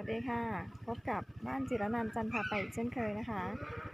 วัสดีค่ะ พบกับบ้านจิรนันจันทร์พาไปอีกเช่นเคยนะคะ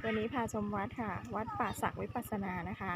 วันนี้พาชมวัดค่ะ วัดป่าศักวิปัสสนานะคะ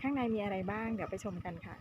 ข้างในมีอะไรบ้างเดี๋ยวไปชมกันค่ะ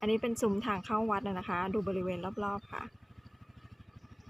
อันนี้เป็นซุ้มทางเข้าวัดนะคะ ดูบริเวณรอบๆค่ะ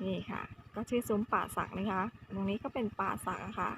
นี่ค่ะ ก็ชื่อซุ้มป่าศักนะคะ ตรงนี้ก็เป็นป่าศักะค่ะ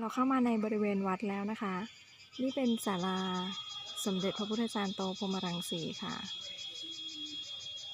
เราเข้ามาในบริเวณวัดแล้วนะคะ นี่เป็นศาลา สมเด็จพระพุทธจารย์โตพรมรังสีค่ะ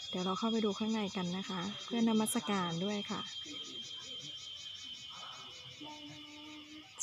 เดี๋ยวเราเข้าไปดูข้างในกันนะคะ เพื่อนมัสการด้วยค่ะ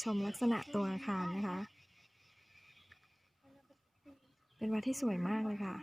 ชมลักษณะตัวอาคารนะคะ เป็นวัดที่สวยมากเลยค่ะ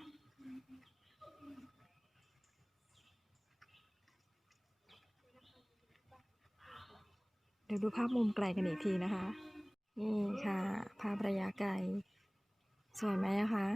เดี๋ยวดูภาพมุมไกลกันอีกทีนะคะ นี่ค่ะ ภาพระยะไกล สวยไหมอะคะ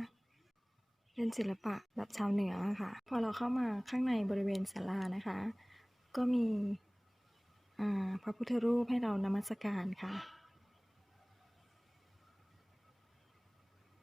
เป็นศิลปะแบบชาวเหนืออะค่ะ พอเราเข้ามาข้างในบริเวณศาลานะคะ ก็มีพระพุทธรูปให้เรานมัสการค่ะ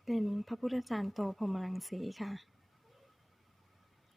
เป็นพระพุทธจารย์โตพรมรังสีค่ะ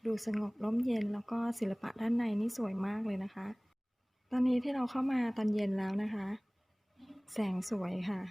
ดูสงบร่มเย็นแล้วก็ศิลปะด้านในนี่สวยมากเลยนะคะ ตอนนี้ที่เราเข้ามาตอนเย็นแล้วนะคะ แสงสวยค่ะ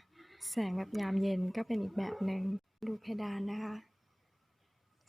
แสงแบบยามเย็นก็เป็นอีกแบบหนึ่ง ดูเพดานนะคะ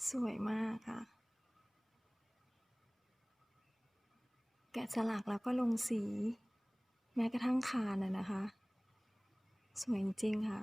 สวยมากค่ะ แกะสลักแล้วก็ลงสี แม้กระทั่งคานน่ะนะคะ สวยจริงค่ะ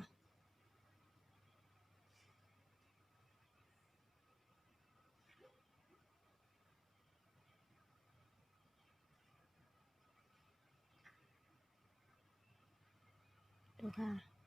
ดูค่ะ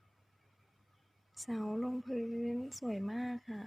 เสาลงพื้นสวยมากค่ะ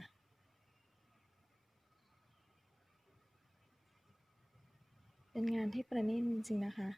เป็นงานที่ประณีตจริงๆนะคะ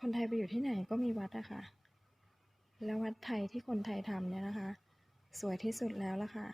คนไทยไปอยู่ที่ไหนก็มีวัดอะค่ะ แล้ววัดไทยที่คนไทยทำเนี่ยนะคะ สวยที่สุดแล้วละค่ะ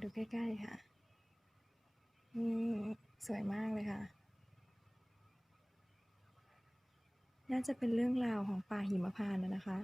ดูใกล้ ๆ ค่ะ นี่ สวยมากเลยค่ะ น่าจะเป็นเรื่องราวของป่าหิมพานต์นะคะ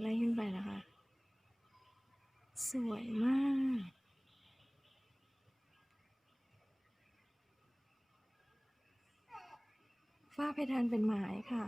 ไล่ขึ้นไปนะคะ สวยมาก ฝ้าเพดานเป็นไม้ค่ะ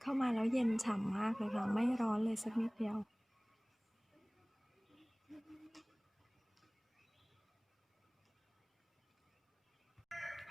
เข้ามาแล้วเย็นฉ่ำมากเลยค่ะ ไม่ร้อนเลยสักนิดเดียว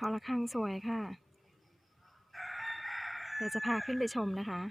หอระฆังสวยค่ะ เดี๋ยวจะพาขึ้นไปชมนะคะ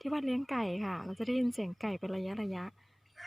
ที่วัดเลี้ยงไก่ค่ะ เราจะได้ยินเสียงไก่เป็นระยะระยะ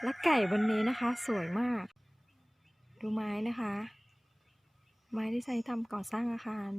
และไก่บนนี้นะคะ สวยมาก ดูไม้นะคะ ไม้ที่ใช้ทำก่อสร้างอาคาร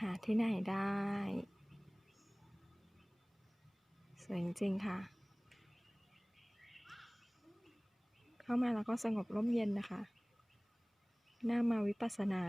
หาที่ไหนได้ สวยจริงค่ะ เข้ามาแล้วก็สงบร่มเย็นนะคะน่ามาวิปัสสนา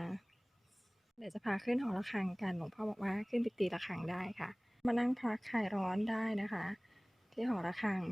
เดี๋ยวจะพาขึ้นหอระฆังกันหลวงพ่อบอกว่าขึ้นไปตีระฆังได้ค่ะ มานั่งพักคลายร้อนได้นะคะ ที่หอระฆัง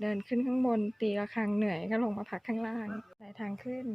เดินขึ้นข้างบนตีระฆังเหนื่อยก็ลงมาพักข้างล่างสายทางขึ้น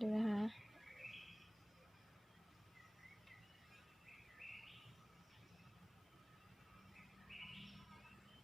ดูนะคะ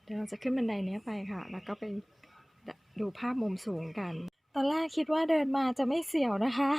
เดี๋ยวเราจะขึ้นบันไดนี้ไปค่ะ แล้วก็ไปดูภาพมุมสูงกัน อนแรกคิดว่าเดินมาจะไม่เสียวนะคะ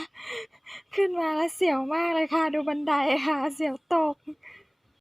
ขึ้นมาแล้วเสียวมากเลยค่ะ ดูบันไดค่ะ เสียวตก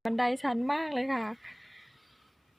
บันไดชันมากเลยค่ะ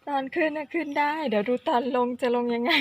ตอนขึ้นนะขึ้นได้ เดี๋ยวดูตอนลงจะลงยังไง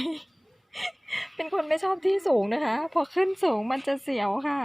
เป็นคนไม่ชอบที่สูงนะคะ พอขึ้นสูงมันจะเสียวค่ะ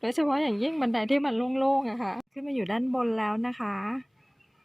โดยเฉพาะอย่างยิ่งบันไดที่มันโล่งๆอะค่ะ ขึ้นมาอยู่ด้านบนแล้วนะคะ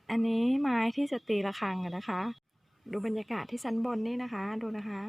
อันนี้ไม้ที่จะตีระฆังนะคะ ดูบรรยากาศที่ชั้นบนนี่นะคะ ดูนะคะ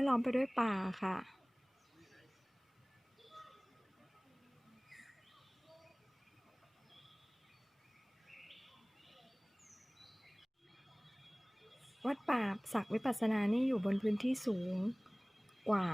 ดล้อมไปด้วยป่าค่ะวัดป่าศักวิปัสสนานี่อยู่บนพื้นที่สูงกว่า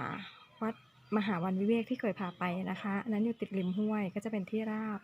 วัดมหาวันวิเวกที่เคยพาไปนะคะ นั้นอยู่ติดริมห้วยก็จะเป็นที่ราบ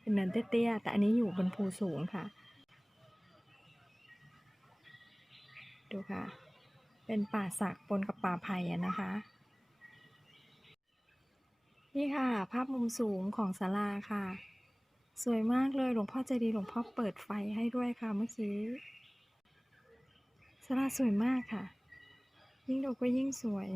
เป็นเนินเตี้ยๆแต่อันนี้อยู่บนภูสูงค่ะ ดูค่ะ เป็นป่าสักปนกับป่าไผ่นะคะ นี่ค่ะ ภาพมุมสูงของศาลาค่ะ สวยมากเลยหลวงพ่อใจดีหลวงพ่อเปิดไฟให้ด้วยค่ะเมื่อกี้ศาลาสวยมากค่ะ ยิ่งดูก็ยิ่งสวย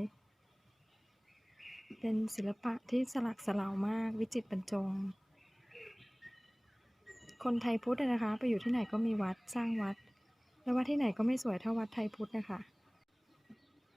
เป็นศิลปะที่สลักสลาวมากวิจิตรบรรจง คนไทยพุทธนะคะ ไปอยู่ที่ไหนก็มีวัดสร้างวัด แล้ววัดที่ไหนก็ไม่สวยเท่าวัดไทยพุทธนะคะ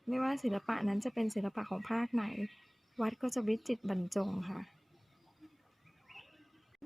ไม่ว่าศิลปะนั้นจะเป็นศิลปะของภาคไหน วัดก็จะวิจิตบรรจงค่ะ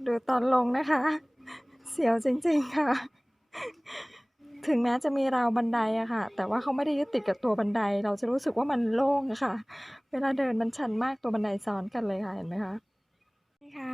ดูตอนลงนะคะ เสียวจริงๆค่ะ ถึงแม้จะมีราวบันไดอะค่ะ แต่ว่าเขาไม่ได้ยึดติดกับตัวบันได เราจะรู้สึกว่ามันโล่งอะค่ะ เวลาเดินมันชันมากตัวบันไดซ้อนกันเลยค่ะเห็นไหมคะนี่ค่ะ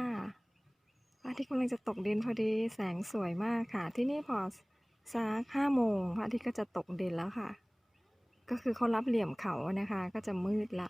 พระอาทิตย์กำลังจะตกดินพอดีแสงสวยมากค่ะ ที่นี่พอสักห้าโมงพระอาทิตย์ก็จะตกดินแล้วค่ะ ก็คือเขารับเหลี่ยมเขานะคะ ก็จะมืดละ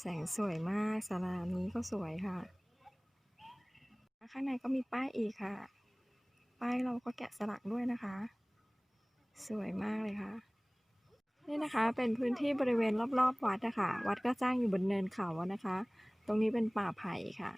แสงสวยมากศาลานี้ก็สวยค่ะ ข้างในก็มีป้ายอีกค่ะ ป้ายเราก็แกะสลักด้วยนะคะ สวยมากเลยค่ะ นี่นะคะเป็นพื้นที่บริเวณรอบๆวัดนะคะวัดก็สร้างอยู่บนเนินเขานะคะ ตรงนี้เป็นป่าไผ่ค่ะ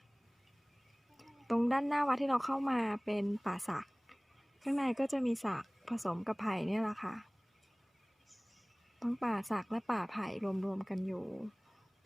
ตรงด้านหน้าวัดที่เราเข้ามาเป็นป่าสักข้างในก็จะมีสักผสมกับไผ่เนี่ยแหละค่ะ ทั้งป่าสักและป่าไผ่รวมๆกันอยู่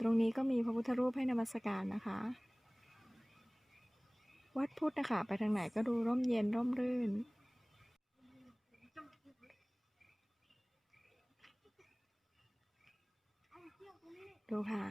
ตรงนี้ก็มีพระพุทธรูปให้นมัสการนะคะ วัดพุทธนะคะ ไปทางไหนก็ดูร่มเย็นร่มรื่น ดูค่ะ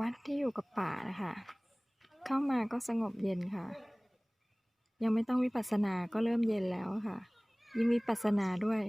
วัดที่อยู่กับป่านะคะ เข้ามาก็สงบเย็นค่ะ ยังไม่ต้องวิปัสสนาก็เริ่มเย็นแล้วค่ะ ยิ่งวิปัสสนาด้วย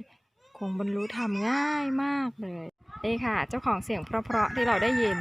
คงบรรลุธรรมง่ายมากเลยนี่ค่ะ เจ้าของเสียงเพราะๆที่เราได้ยิน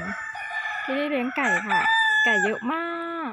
ที่ได้เลี้ยงไก่ค่ะ ไก่เยอะมาก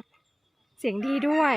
เสียงดีด้วย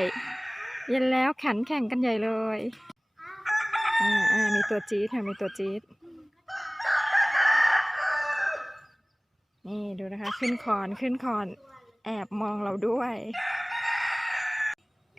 เย็นแล้วขันแข่งกันใหญ่เลยอ่าอ่ามีตัวจี๊ดค่ะมีตัวจี๊ดนี่ดูนะคะ ขึ้นคอนขึ้นคอน แอบมองเราด้วย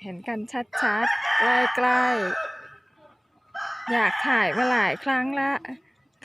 เห็นกันชัดๆใกล้ๆ อยากถ่ายมาหลายครั้งละ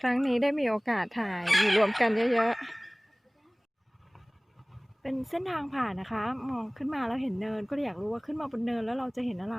ครั้งนี้ได้มีโอกาสถ่ายอยู่รวมกันเยอะๆ เป็นเส้นทางผ่านนะคะ มองขึ้นมาแล้วเห็นเนินก็เลยอยากรู้ว่าขึ้นมาบนเนินแล้วเราจะเห็นอะไร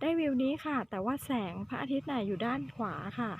ได้วิวนี้ค่ะ แต่ว่าแสงพระอาทิตย์น่ะอยู่ด้านขวาค่ะ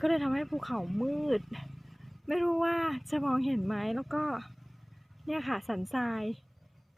ก็เลยทำให้ภูเขามืด ไม่รู้ว่าจะมองเห็นไหมแล้วก็ เนี่ยค่ะสันทราย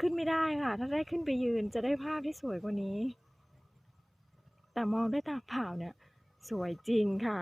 ขึ้นไม่ได้ค่ะ ถ้าได้ขึ้นไปยืนจะได้ภาพที่สวยกว่านี้ แต่มองด้วยตาเปล่าเนี่ย สวยจริงค่ะ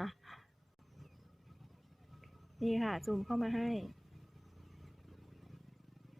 นี่ค่ะ ซูมเข้ามาให้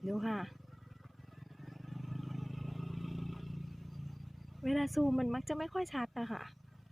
ดูค่ะ เวลาซูมมันมักจะไม่ค่อยชัดนะคะ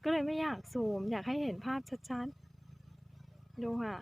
ก็เลยไม่อยากซูม อยากให้เห็นภาพชัดๆ ดูค่ะ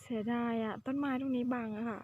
เสียดายอะต้นไม้ตรงนี้บังอะค่ะ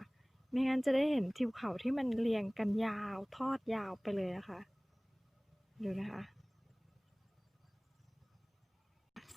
ไม่งั้นจะได้เห็นทิวเขาที่มันเรียงกันยาวทอดยาวไปเลยนะคะ ดูนะคะ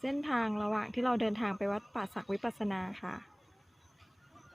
เส้นทางระหว่างที่เราเดินทางไปวัดป่าศักวิปัสนาค่ะ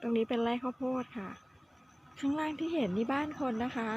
ตรงนี้เป็นไร่ข้าวโพดค่ะ ข้างล่างที่เห็นนี่บ้านคนนะคะ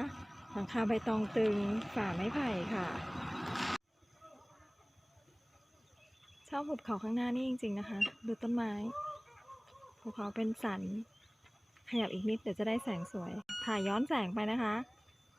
หลังคาใบตองตึงฝาไม้ไผ่ค่ะชอบหุบเขาข้างหน้านี่จริงๆนะคะ ดูต้นไม้ภูเขาเป็นสัน ขยับอีกนิดเดี๋ยวจะได้แสงสวย ถ่ายย้อนแสงไปนะคะ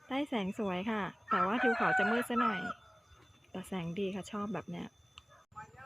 ได้แสงสวยค่ะ แต่ว่าทิวเขาจะมืดซะหน่อย แต่แสงดีค่ะชอบแบบเนี้ย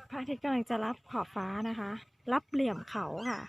พระอาทิตย์กำลังจะรับขอบฟ้านะคะ รับเหลี่ยมเขาค่ะ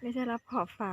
ไม่ใช่รับขอบฟ้า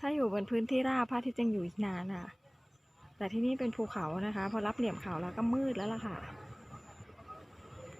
ถ้าอยู่บนพื้นที่ราบพระอาทิตย์ยังอยู่อีกนานอะ แต่ที่นี่เป็นภูเขานะคะ พอรับเหลี่ยมเขาแล้วก็มืดแล้วล่ะค่ะ